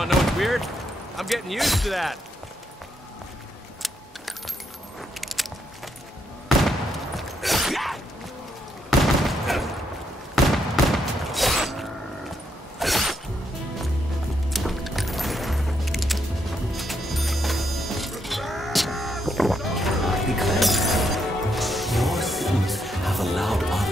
wanna know what's weird? I'm getting used to that. Yeah!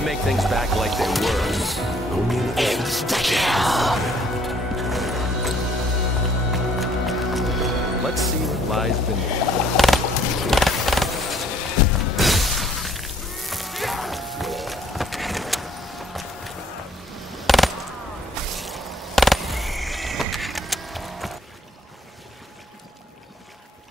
we make things back like they were? Only an. Let's see what lies beneath.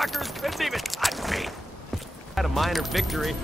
Fuckers couldn't even touch me! Had a minor victory.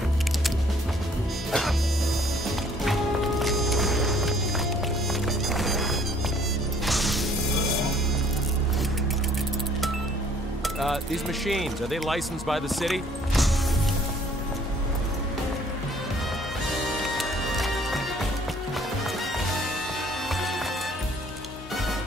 Uh, these machines, are they licensed by the city?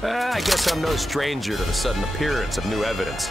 Uh, I guess I'm no stranger to the sudden appearance of new evidence.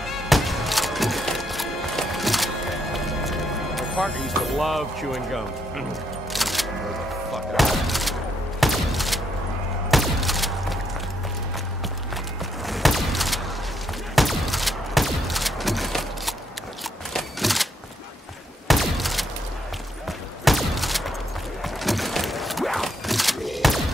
Partner used to love chewing gum.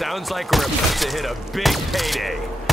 Sounds like we're about to hit a big payday.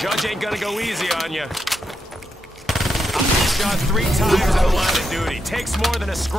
Judge ain't gonna go easy on you. Shot three times in the line of duty. Takes more than a scratch.